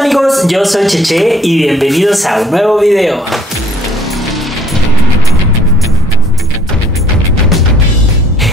Hola amigos, yo soy Cheche y bienvenidos a un nuevo video.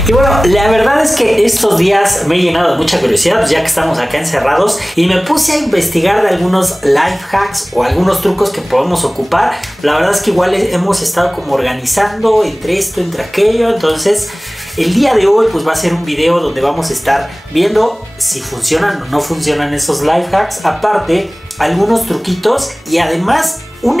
Y bueno, la verdad es que estos días me he llenado de mucha curiosidad, ya que estamos acá encerrados, y me puse a investigar de algunos life hacks o algunos trucos que podemos ocupar. La verdad es que igual hemos estado como organizando entre esto, entre aquello, entonces el día de hoy pues va a ser un video donde vamos a estar viendo si funcionan o no funcionan esos life hacks, aparte algunos truquitos y además un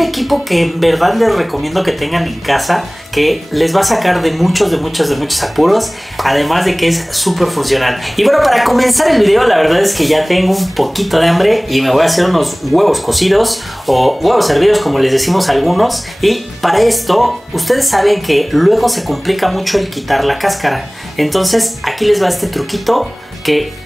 equipo que en verdad les recomiendo que tengan en casa que les va a sacar de muchos, de muchos, de muchos apuros, además de que es súper funcional. Y bueno, para comenzar el video, la verdad es que ya tengo un poquito de hambre y me voy a hacer unos huevos cocidos o huevos hervidos, como les decimos algunos. Y para esto, ustedes saben que luego se complica mucho el quitar la cáscara. Entonces, aquí les va este truquito que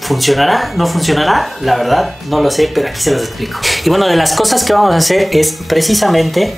¿Funcionará? ¿No funcionará? La verdad, no lo sé, pero aquí se los explico. Y bueno, de las cosas que vamos a hacer es precisamente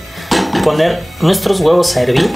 poner nuestros huevos a hervir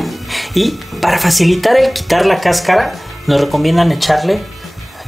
y para facilitar el quitar la cáscara nos recomiendan echarle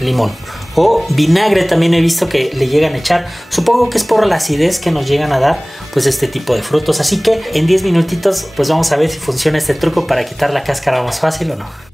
limón o vinagre también he visto que le llegan a echar supongo que es por la acidez que nos llegan a dar pues este tipo de frutos así que en 10 minutitos pues vamos a ver si funciona este truco para quitar la cáscara más fácil o no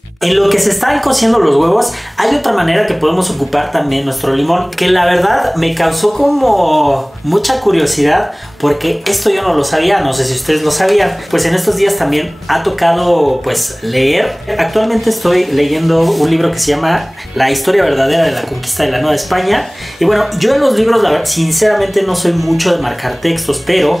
en lo que se están cociendo los huevos, hay otra manera que podemos ocupar también nuestro limón, que la verdad me causó como mucha curiosidad porque esto yo no lo sabía, no sé si ustedes lo sabían, pues en estos días también ha tocado pues leer. Actualmente estoy leyendo un libro que se llama La historia verdadera de la conquista de la Nueva España y bueno, yo en los libros la verdad, sinceramente no soy mucho de marcar textos, pero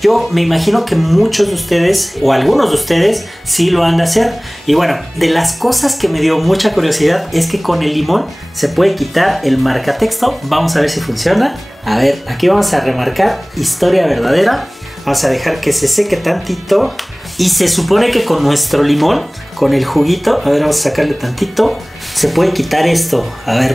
yo me imagino que muchos de ustedes o algunos de ustedes sí lo han de hacer. Y bueno, de las cosas que me dio mucha curiosidad es que con el limón se puede quitar el marcatexto. Vamos a ver si funciona. A ver, aquí vamos a remarcar historia verdadera. Vamos a dejar que se seque tantito. Y se supone que con nuestro limón, con el juguito, a ver, vamos a sacarle tantito, se puede quitar esto. A ver,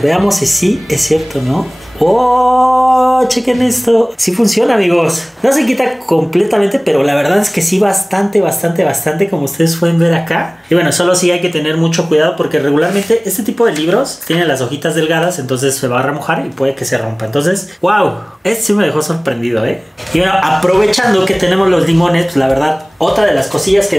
veamos si sí es cierto, ¿no? ¡Oh! Chequen esto. Sí funciona, amigos. No se quita completamente, pero la verdad es que sí bastante, bastante, bastante, como ustedes pueden ver acá. Y bueno, solo sí hay que tener mucho cuidado porque regularmente este tipo de libros tienen las hojitas delgadas, entonces se va a remojar y puede que se rompa. Entonces, wow, este sí me dejó sorprendido, ¿eh? Y bueno, aprovechando que tenemos los limones, pues la verdad, otra de las cosillas que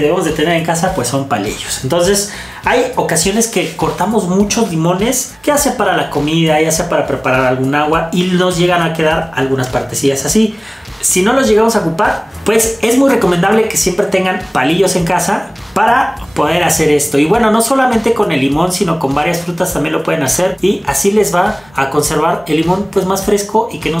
debemos de tener en casa, pues son palillos. Entonces, hay ocasiones que cortamos muchos limones, ya sea para la comida, ya sea para preparar algún agua, y nos llegan a quedar algunas partecillas así. Si no los llegamos a ocupar, pues es muy recomendable que siempre tengan palillos en casa para poder hacer esto. Y bueno, no solamente con el limón, sino con varias frutas también lo pueden hacer. Y así les va a conservar el limón pues más fresco y que no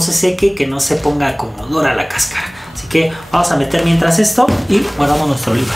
se seque, que no se ponga como dura la cáscara. Así que vamos a meter mientras esto y guardamos nuestro libro.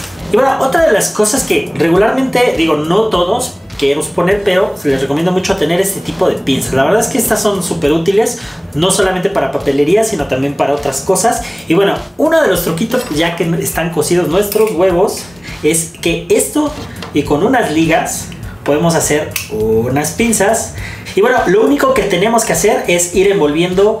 Y bueno, otra de las cosas que regularmente, digo, no todos quiero poner, pero les recomiendo mucho tener este tipo de pinzas. La verdad es que estas son súper útiles, no solamente para papelería, sino también para otras cosas. Y bueno, uno de los truquitos, ya que están cocidos nuestros huevos, es que esto y con unas ligas podemos hacer unas pinzas. Y bueno, lo único que tenemos que hacer es ir envolviendo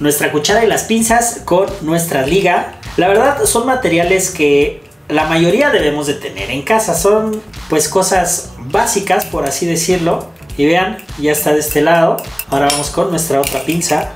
nuestra cuchara y las pinzas con nuestra liga. La verdad son materiales que la mayoría debemos de tener en casa. Son pues cosas básicas, por así decirlo. Y vean, ya está de este lado. Ahora vamos con nuestra otra pinza.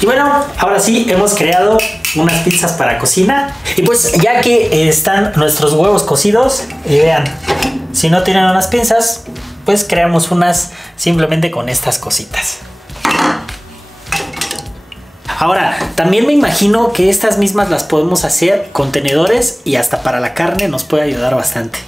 Y bueno, ahora sí, hemos creado unas pizzas para cocina. Y pues ya que están nuestros huevos cocidos, y vean, si no tienen unas pinzas, pues creamos unas simplemente con estas cositas. Ahora, también me imagino que estas mismas las podemos hacer con tenedores y hasta para la carne nos puede ayudar bastante.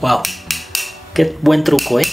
Wow, qué buen truco, ¿eh?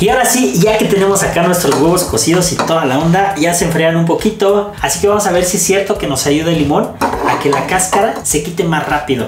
Y ahora sí, ya que tenemos acá nuestros huevos cocidos y toda la onda, ya se enfrian un poquito. Así que vamos a ver si es cierto que nos ayuda el limón a que la cáscara se quite más rápido.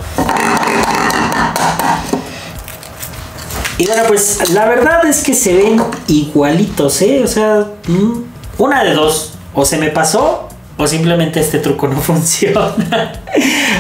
Y bueno, pues la verdad es que se ven igualitos, ¿eh? O sea, mm, una de dos. O se me pasó o simplemente este truco no funciona.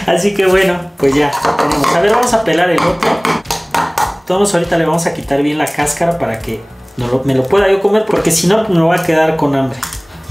Así que bueno, pues ya tenemos. A ver, vamos a pelar el otro. Todos ahorita le vamos a quitar bien la cáscara para que me lo pueda yo comer, porque si no me va a quedar con hambre.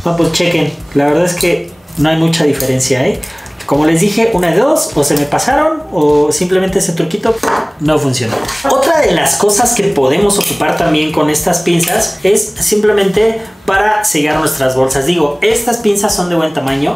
Bueno, pues chequen, la verdad es que no hay mucha diferencia, ¿eh? Como les dije, una de dos, o se me pasaron, o simplemente ese truquito no funciona. Otra de las cosas que podemos ocupar también con estas pinzas es simplemente para sellar nuestras bolsas. Digo, estas pinzas son de buen tamaño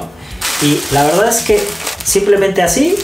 y la verdad es que simplemente así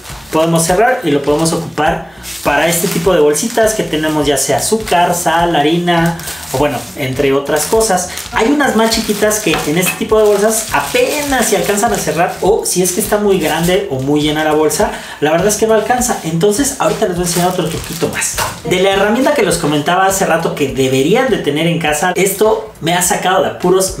podemos cerrar y lo podemos ocupar para este tipo de bolsitas que tenemos ya sea azúcar, sal, harina o bueno, entre otras cosas. Hay unas más chiquitas que en este tipo de bolsas apenas se alcanzan a cerrar o si es que está muy grande o muy llena la bolsa, la verdad es que no alcanza. Entonces ahorita les voy a enseñar otro truquito más. De la herramienta que les comentaba hace rato que deberían de tener en casa, esto me ha sacado de apuros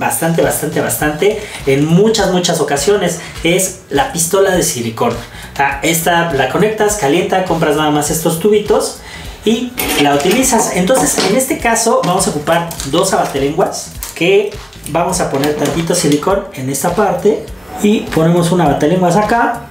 bastante, bastante, bastante en muchas, muchas ocasiones. Es la pistola de silicona. Ah, esta la conectas, calienta, compras nada más estos tubitos y la utilizas. Entonces, en este caso vamos a ocupar dos abatelenguas que vamos a poner tantito silicón en esta parte y ponemos una abatelenguas acá,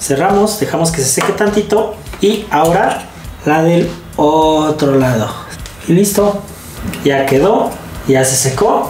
cerramos, dejamos que se seque tantito y ahora la del otro lado. Y listo, ya quedó, ya se secó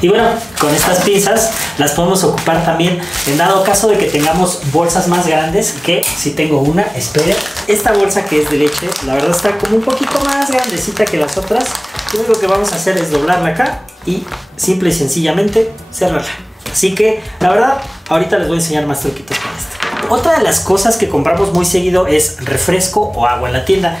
y bueno, con estas pinzas las podemos ocupar también en dado caso de que tengamos bolsas más grandes, que si tengo una, espere, esta bolsa que es de leche, la verdad está como un poquito más grandecita que las otras. Lo único que vamos a hacer es doblarla acá y simple y sencillamente cerrarla. Así que la verdad, ahorita les voy a enseñar más truquitos con esto. Otra de las cosas que compramos muy seguido es refresco o agua en la tienda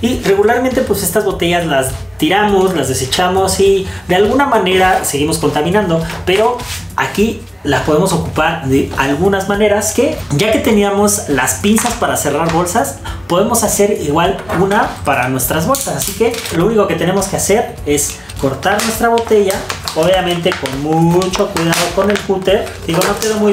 y regularmente pues estas botellas las tiramos, las desechamos y de alguna manera seguimos contaminando, pero aquí las podemos ocupar de algunas maneras que ya que teníamos las pinzas para cerrar bolsas, podemos hacer igual una para nuestras bolsas. Así que lo único que tenemos que hacer es cortar nuestra botella, obviamente con mucho cuidado con el cúter. Digo, no quedó muy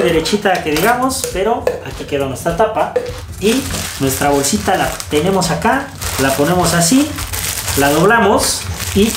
derechita que digamos, pero aquí quedó nuestra tapa. Y nuestra bolsita la tenemos acá, la ponemos así, la doblamos y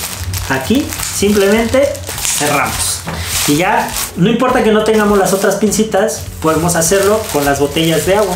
aquí simplemente cerramos. Y ya, no importa que no tengamos las otras pincitas, podemos hacerlo con las botellas de agua.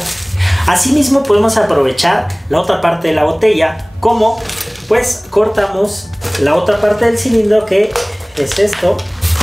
Asimismo podemos aprovechar la otra parte de la botella como pues cortamos la otra parte del cilindro que es esto.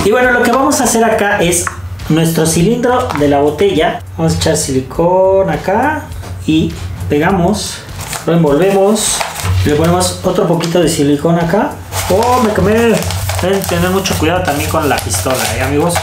Y bueno, lo que vamos a hacer acá es nuestro cilindro de la botella. Vamos a echar silicón acá y pegamos, lo envolvemos, le ponemos otro poquito de silicón acá. ¡Oh, me quemé! Deben tener mucho cuidado también con la pistola, ¿eh, amigos?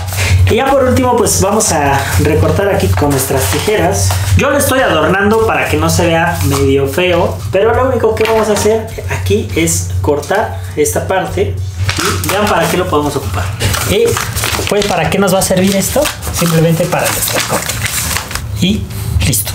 Y ya por último, pues vamos a recortar aquí con nuestras tijeras. Yo lo estoy adornando para que no se vea medio feo, pero lo único que vamos a hacer aquí es cortar esta parte vean para qué lo podemos ocupar. Y pues para qué nos va a servir esto? Simplemente para nuestras cortes. Y listo.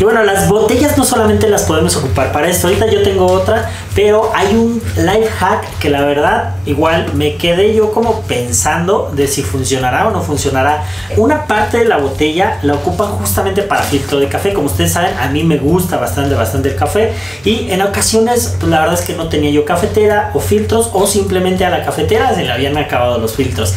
Y bueno, las botellas no solamente las podemos ocupar para esto. Ahorita yo tengo otra, pero hay un life hack que la verdad igual me quedé yo como pensando de si funcionará o no funcionará. Una parte de la botella la ocupan justamente para filtro de café. Como ustedes saben, a mí me gusta bastante, bastante el café. Y en ocasiones, pues, la verdad es que no tenía yo cafetera o filtros o simplemente a la cafetera se le habían acabado los filtros.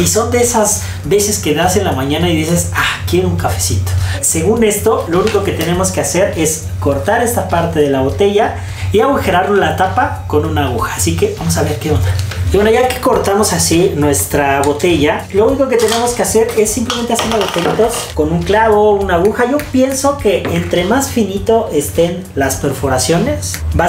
Y son de esas veces que das en la mañana y dices, ah, quiero un cafecito. Según esto, lo único que tenemos que hacer es cortar esta parte de la botella y agujerar la tapa con una aguja. Así que vamos a ver qué onda. Y bueno, ya que cortamos así nuestra botella, lo único que tenemos que hacer es simplemente hacer los botellitos con un clavo, una aguja. Yo pienso que entre más finito estén las perforaciones, va a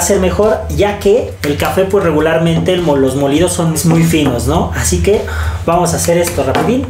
ser mejor, ya que el café, pues regularmente los molidos son muy finos, ¿no? Así que vamos a hacer esto rapidín.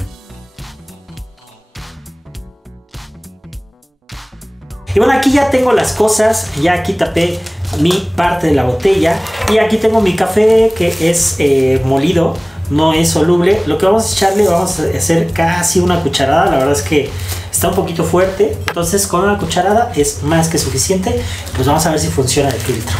Y bueno, aquí ya tengo las cosas, ya aquí tapé mi parte de la botella y aquí tengo mi café que es eh, molido, no es soluble. Lo que vamos a echarle, vamos a hacer casi una cucharada, la verdad es que está un poquito fuerte, entonces con una cucharada es más que suficiente. Pues vamos a ver si funciona el filtro.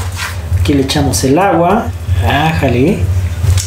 Aquí le echamos el agua, ájale.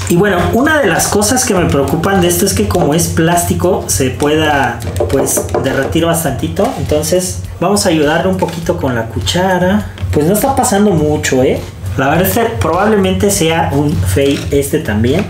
Y bueno, una de las cosas que me preocupan de esto es que como es plástico se pueda pues derretir bastantito. Entonces vamos a ayudarle un poquito con la cuchara. Pues no está pasando mucho, ¿eh? La verdad es que probablemente sea un fake este también.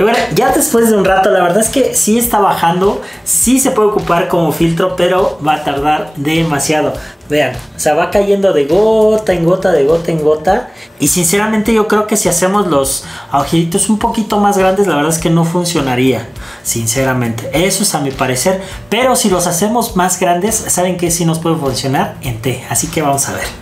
Y bueno, ya después de un rato, la verdad es que sí está bajando, sí se puede ocupar como filtro, pero va a tardar demasiado. Vean, o sea, va cayendo de gota en gota, de gota en gota. Y sinceramente yo creo que si hacemos los agujeritos un poquito más grandes, la verdad es que no funcionaría. Sinceramente, eso es a mi parecer. Pero si los hacemos más grandes, saben que sí nos puede funcionar en té. Así que vamos a ver.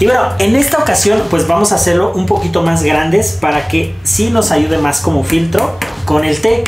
Y bueno, en esta ocasión pues vamos a hacerlo un poquito más grandes para que sí nos ayude más como filtro con el té.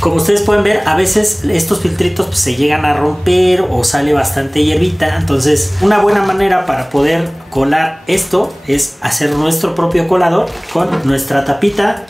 Como ustedes pueden ver, a veces estos filtritos pues, se llegan a romper o sale bastante hierbita. Entonces, una buena manera para poder colar esto es hacer nuestro propio colador con nuestra tapita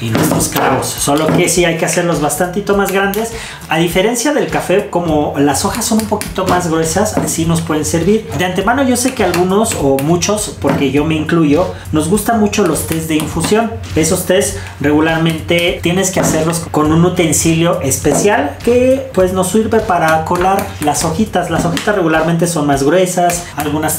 y nuestros clavos. Solo que sí hay que hacerlos bastantito más grandes. A diferencia del café, como las hojas son un poquito más gruesas, así nos pueden servir. De antemano yo sé que algunos o muchos, porque yo me incluyo, nos gustan mucho los test de infusión. Esos test regularmente tienes que hacerlos con un utensilio especial que pues nos sirve para colar las hojitas. Las hojitas regularmente son más gruesas, algunas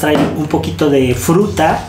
traen un poquito de fruta.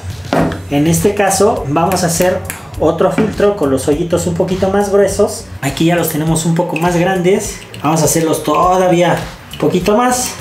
En este caso vamos a hacer otro filtro con los hoyitos un poquito más gruesos. Aquí ya los tenemos un poco más grandes. Vamos a hacerlos todavía un poquito más.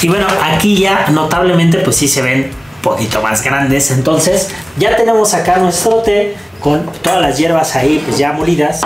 Y bueno, aquí ya notablemente pues sí se ven un poquito más grandes. Entonces ya tenemos acá nuestro té con todas las hierbas ahí pues ya molidas.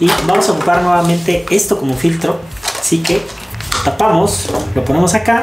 Y vamos a ocupar nuevamente esto como filtro. Así que tapamos, lo ponemos acá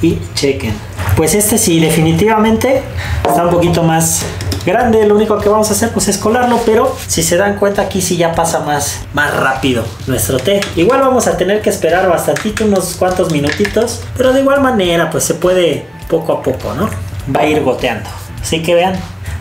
y chequen. Pues este sí, definitivamente está un poquito más grande. Lo único que vamos a hacer pues es colarlo, pero si se dan cuenta aquí sí ya pasa más, más rápido nuestro té. Igual vamos a tener que esperar bastantito, unos cuantos minutitos, pero de igual manera pues se puede poco a poco, ¿no? Va a ir goteando. Así que vean,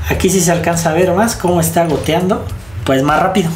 aquí sí se alcanza a ver más cómo está goteando, pues más rápido.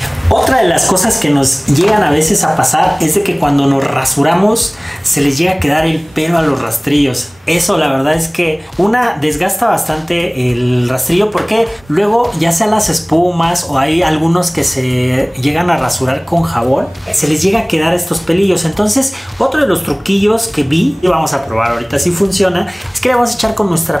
Otra de las cosas que nos llegan a veces a pasar es de que cuando nos rasuramos se les llega a quedar el pelo a los rastrillos. Eso la verdad es que una desgasta bastante el rastrillo porque luego ya sea las espumas o hay algunos que se llegan a rasurar con jabón, se les llega a quedar estos pelillos. Entonces otro de los truquillos que vi y vamos a probar ahorita si funciona es que le vamos a echar con nuestra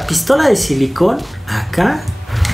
pistola de silicón acá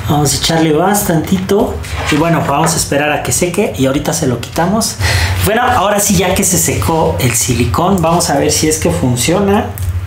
Vamos a echarle bastantito. Y bueno, vamos a esperar a que seque y ahorita se lo quitamos. Bueno, ahora sí ya que se secó el silicón, vamos a ver si es que funciona.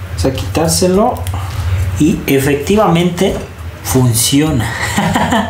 Vamos a quitárselo. Y efectivamente funciona.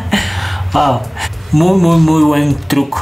wow. Muy, muy, muy buen truco.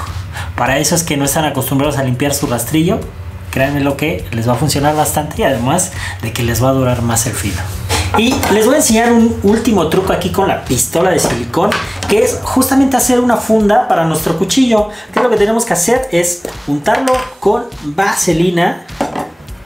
Para esos que no están acostumbrados a limpiar su rastrillo, créanme lo que les va a funcionar bastante y además de que les va a durar más el filo. Y les voy a enseñar un último truco aquí con la pistola de silicón, que es justamente hacer una funda para nuestro cuchillo. Que lo que tenemos que hacer es untarlo con vaselina.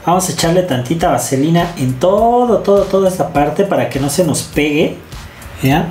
Vamos a echarle tantita vaselina en todo, todo, toda esta parte para que no se nos pegue.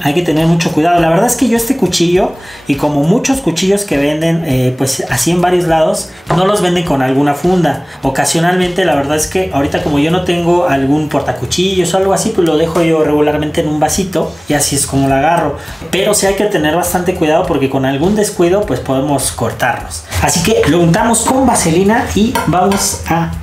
Hay que tener mucho cuidado. La verdad es que yo este cuchillo, y como muchos cuchillos que venden, eh, pues así en varios lados, no los venden con alguna funda. Ocasionalmente, la verdad es que ahorita como yo no tengo algún portacuchillos o algo así, pues lo dejo yo regularmente en un vasito y así es como lo agarro. Pero sí hay que tener bastante cuidado porque con algún descuido, pues podemos cortarlos. Así que lo untamos con vaselina y vamos a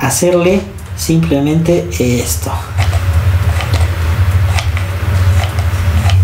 hacerle simplemente esto.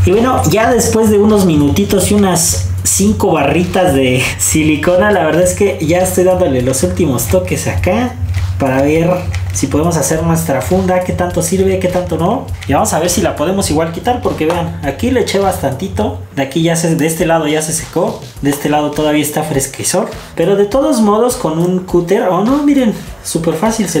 Y bueno, ya después de unos minutitos y unas 5 barritas de silicona, la verdad es que ya estoy dándole los últimos toques acá para ver si podemos hacer nuestra funda, qué tanto sirve, qué tanto no. Y vamos a ver si la podemos igual quitar porque vean, aquí le eché bastantito, de aquí ya se, de este lado ya se secó, de este lado todavía está fresquezor, pero de todos modos con un cúter, oh no, miren, súper fácil se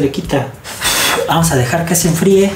le quita. Vamos a dejar que se enfríe.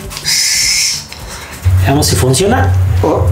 Veamos si funciona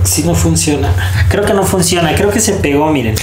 si no funciona. Creo que no funciona, creo que se pegó, miren.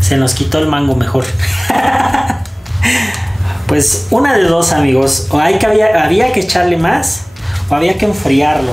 Se nos quitó el mango mejor. pues una de dos, amigos. O hay que había que echarle más o había que enfriarlo.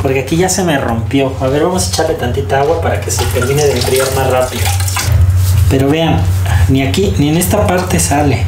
Porque aquí ya se me rompió. A ver, vamos a echarle tantita agua para que se termine de enfriar más rápido. Pero vean, ni aquí ni en esta parte sale.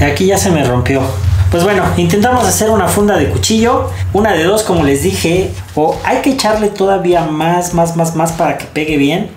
Aquí ya se me rompió. Pues bueno, intentamos hacer una funda de cuchillo, una de dos como les dije, o hay que echarle todavía más, más, más, más para que pegue bien.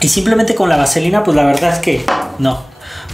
Y simplemente con la vaselina, pues la verdad es que no,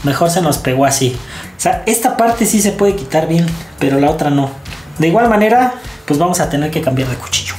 mejor se nos pegó así. O sea, esta parte sí se puede quitar bien, pero la otra no. De igual manera, pues vamos a tener que cambiar de cuchillo.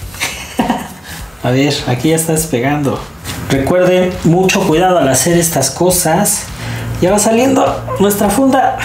a ver, aquí ya está despegando. Recuerden mucho cuidado al hacer estas cosas. Ya va saliendo nuestra funda.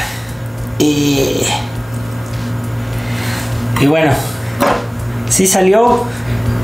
Y... Y bueno, sí salió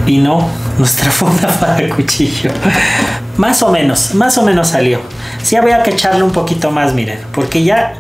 y no nuestra funda para cuchillo. más o menos, más o menos salió. Sí había que echarle un poquito más, miren, porque ya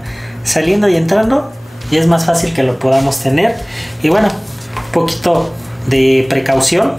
saliendo y entrando ya es más fácil que lo podamos tener. Y bueno, un poquito de precaución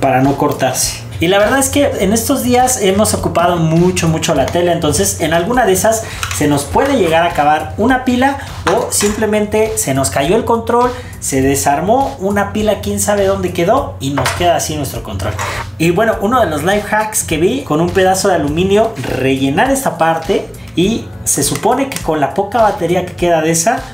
para no cortarse. Y la verdad es que en estos días hemos ocupado mucho, mucho la tele. Entonces, en alguna de esas se nos puede llegar a acabar una pila o simplemente se nos cayó el control, se desarmó una pila, quién sabe dónde quedó y nos queda así nuestro control. Y bueno, uno de los life hacks que vi con un pedazo de aluminio, rellenar esta parte y se supone que con la poca batería que queda de esa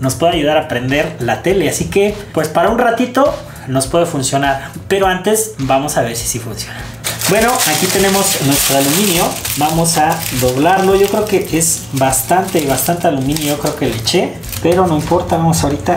nos puede ayudar a prender la tele. Así que, pues para un ratito nos puede funcionar. Pero antes vamos a ver si sí funciona. Bueno, aquí tenemos nuestro aluminio. Vamos a doblarlo. Yo creo que es bastante, bastante aluminio. Yo creo que le eché. Pero no importa. Vamos ahorita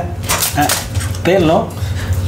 a verlo.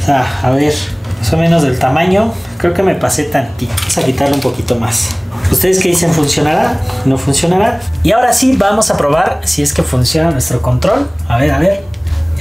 a ver, más o menos del tamaño. Creo que me pasé tantito. Vamos a quitarle un poquito más. ¿Ustedes qué dicen? ¿Funcionará? ¿No funcionará? Y ahora sí, vamos a probar si es que funciona nuestro control. A ver, a ver.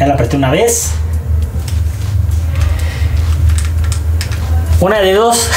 Ya la apreté una vez. Una de dos.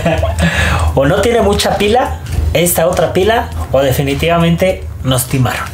o no tiene mucha pila, esta otra pila, o definitivamente nos timaron.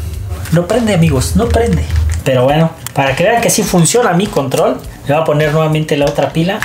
No prende, amigos, no prende. Pero bueno, para que que sí funciona mi control, le voy a poner nuevamente la otra pila.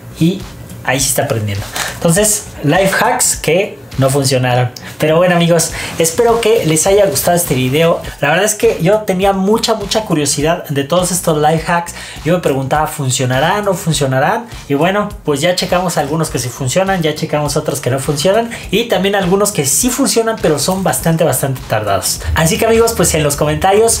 Y ahí sí está prendiendo. Entonces, life hacks que no funcionaron. Pero bueno amigos, espero que les haya gustado este video. La verdad es que yo tenía mucha, mucha curiosidad de todos estos life hacks. Yo me preguntaba, ¿funcionarán o funcionarán? Y bueno, pues ya checamos algunos que sí funcionan, ya checamos otros que no funcionan y también algunos que sí funcionan, pero son bastante, bastante tardados. Así que amigos, pues en los comentarios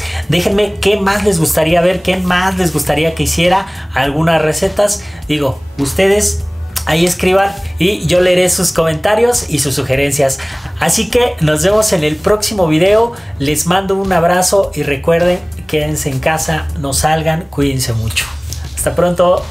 déjenme qué más les gustaría ver, qué más les gustaría que hiciera, algunas recetas. Digo, ustedes Ahí escriban y yo leeré sus comentarios y sus sugerencias. Así que nos vemos en el próximo video. Les mando un abrazo y recuerden, quédense en casa, no salgan, cuídense mucho. Hasta pronto.